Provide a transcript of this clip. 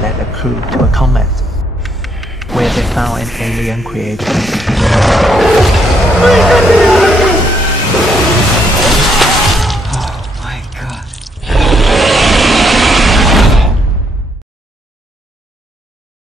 led a crew to a comet, where they found an alien creature.